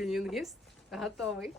Клінінгіст готовий.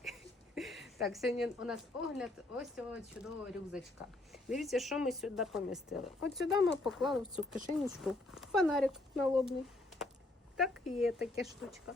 Так, сьогодні у нас огляд ось цього чудового рюкзачка. Дивіться, що ми сюди помістили. От сюди ми поклали в цю кишенечку фонарик налобний. Так, є така штучка.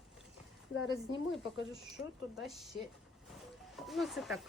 Зараз зніму і покажу, що туди ще. Ну, це так,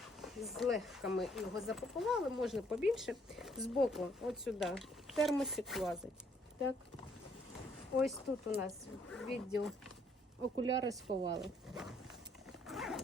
злегка ми його запакували, можна побільше. Збоку, от сюди, термосик влазить. Так. Ось тут у нас відділ окуляри сховали.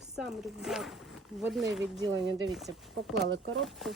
Сам рюкзак в одне відділення, дивіться, поклали коробку.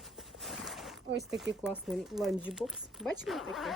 Ось такий класний ланчбокс. Бачимо таке?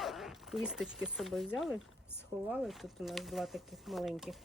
Лісточки з собою взяли, сховали. Тут у нас два таких маленьких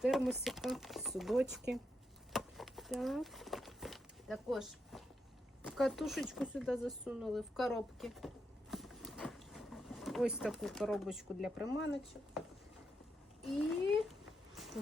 термосика, судочки. Так. Також катушечку сюди засунули в коробки. Ось таку коробочку для приманочок. І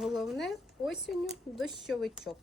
головне осінню дощовичок.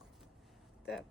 Так.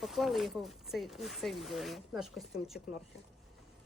Поклали його в це, в це відділення, наш костюмчик Норфі.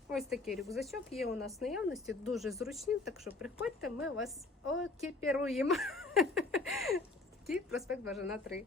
Ось такий рюкзачок є у нас в наявності, дуже зручний, так що приходьте, ми вас окіпіруємо. Такий проспект Бажана 3.